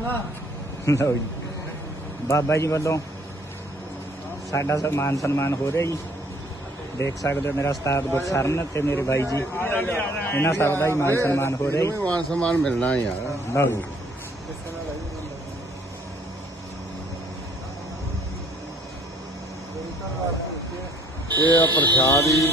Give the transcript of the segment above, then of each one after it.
ਲਓ ਜੀ। ਬਾਬਾ ਜੀ ਵੱਲੋਂ ਸਾਡਾ ਸਨਮਾਨ ਸਨਮਾਨ ਹੋ ਰਿਹਾ ਜੀ। ਦੇਖ ਸਕਦੇ ਹੋ ਮੇਰਾ ਉਸਤਾਦ ਗੁਰਸਰਨ ਤੇ ਮੇਰੇ ਬਾਈ ਜੀ। ਇਹਨਾਂ ਸਭ ਦਾ ਹੀ ਮਾਨ ਸਨਮਾਨ ਹੋ ਰਿਹਾ ਵੀ ਮਾਨ ਸਨਮਾਨ ਮਿਲਣਾ ਯਾਰ ਜੀ ਲਓ ਜੀ। ਇਹ ਆ ਪ੍ਰਸ਼ਾਦ ਹੀ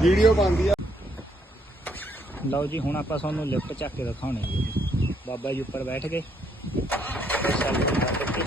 ਵੀਡੀਓ ਬਣਦੀ ਆ। ਲਓ ਜੀ ਹੁਣ ਆਪਾਂ ਤੁਹਾਨੂੰ ਲਿਫਟ ਚੱਕ ਕੇ ਦਿਖਾਉਣੇ ਜੀ। ਬਾਬਾ ਜੀ ਉੱਪਰ ਬੈਠ ਗਏ। ਸੈਲਫੀ ਮਾਰ ਦਿੱਤੀ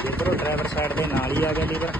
ਦੇਖੋ ਜੀ ਡਰਾਈਵਰ ਸਾਈਡ ਦੇ ਨਾਲ ਹੀ ਆ ਗਿਆ ਲੀਵਰ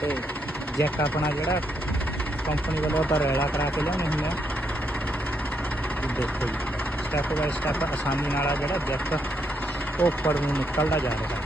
ਤੇ ਜੈਕ ਆਪਣਾ ਜਿਹੜਾ ਕੰਪਨੀ ਵੱਲੋਂ ਆਪਾਂ ਰੈਲਾ ਕਰਾ ਕੇ ਲਿਆਉਂਦੇ ਹੁੰਦੇ ਆ। ਦੇਖੋ ਜੀ ਸਟੈਪ ਬਾਈ ਸਟੈਪ ਆਸਾਨੀ ਨਾਲ ਆ ਜਿਹੜਾ ਜੈਕ ਉਹ ਉੱਪਰ ਨੂੰ ਨਿਕਲਦਾ ਜਾ ਰਿਹਾ।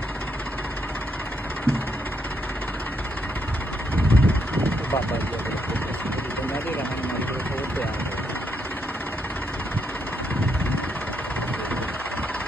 ਹੈ ਬਾਬਾ ਜੀ ਦੇ ਕੋਲ ਦੇ ਰਹਿਣ ਨਾਲ ਉਹ ਹੋਰ ਤਿਆਰ ਹੈ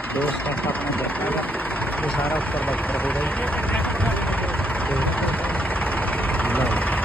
ਦੋ ਸਟੈਪ ਆਪਣਾ ਜੈਕ ਹੈਗਾ ਇਹ ਸਾਰਾ ਉੱਪਰ ਦਾ ਉੱਪਰ ਹੋ ਗਿਆ ਤੇ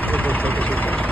ਇਹ ਦੇਖੋ ਤੁਸੀਂ।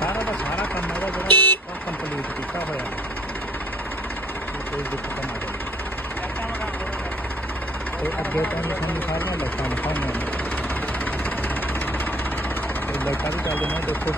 ਸਾਰਾ ਦਾ ਇਹਦਾ ਜਿਹੜਾ ਉਹ ਕੰਪਲੀਟ ਕੀਤਾ ਹੋਇਆ। ਹੈ ਕੋਈ ਦਿੱਕਤ ਨਾ ਆਵੇ। ਤੇ ਅੱਗੇ ਤਾਂ ਸਾਨੂੰ ਸਾਰੀਆਂ ਲਾਈਟਾਂ ਦਿਖਾਉਣੀਆਂ ਨੇ। ਤੇ ਲਾਈਟਾਂ ਵੀ ਚੱਲਦੀਆਂ ਨੇ ਦੇਖੋ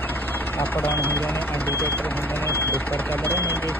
ਅਪ ਡਾਊਨ ਹੁੰਦੀਆਂ ਨੇ ਇੰਡੀਕੇਟਰ ਹੁੰਦੇ ਨੇ ਉੱਪਰ ਚੱਲ ਰਹੇ ਨੇਗੇ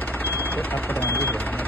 ਤੇ ਅਪ ਡਾਊਨ ਵੀ ਹੋ ਰਹੇ ਨੇ।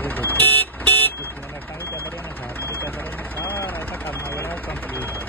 ਇਹ ਦੇਖੋ ਕਿੰਨੀਆਂ ਲਾਈਟਾਂ ਵੀ ਚੱਲ ਰਹੀਆਂ ਨੇ ਸਾਰੀਆਂ ਵੀ ਚੱਲ ਰਹੀਆਂ ਨੇ ਸਾਰਾ ਇਹਦਾ ਕੰਮ ਹੈ ਜਿਹੜਾ ਉਹ ਕੰਪਲੀਟ ਹੈ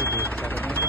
ਤੁਸੀਂ ਦੇਖ ਸਕਦੇ ਹੋ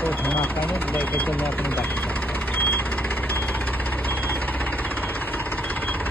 ਤੇ ਹੁਣ ਆਪਾਂ ਇਹਨੂੰ ਲੈ ਕੇ ਚੱਲੇ ਆਪਣੀ ਬੱਸ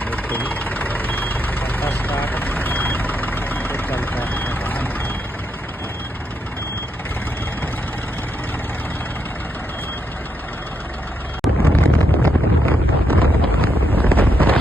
ਦੇਖੋ ਜੀ ਆਪਾਂ ਸਟਾਰਟ ਤੇ ਚੱਲਦਾ ਹੈ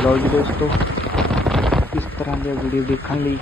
ਲਓ ਜੀ ਦੋਸਤੋ ਇਸ ਤਰ੍ਹਾਂ ਦੇ ਵੀਡੀਓ ਦੇਖਣ ਲਈ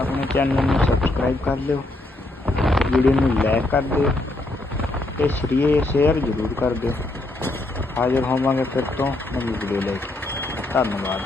ਆਪਣੇ ਚੈਨਲ ਨੂੰ ਸਬਸਕ੍ਰਾਈਬ ਕਰ ਦਿਓ ਵੀਡੀਓ ਨੂੰ ਲਾਈਕ ਕਰ ਦਿਓ ਤੇ ਸ਼ੇਅਰ ਸ਼ੇਅਰ ਜ਼ਰੂਰ ਕਰ ਦਿਓ। ਹਾਜ਼ਰ ਹੋਵਾਂਗੇ ਫਿਰ ਤੋਂ ਨਵੀਂ ਵੀਡੀਓ ਲੈ ਕੇ। ਧੰਨਵਾਦ।